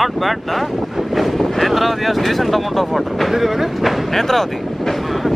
Not bad, Netravati has decent amount of water. Netravati?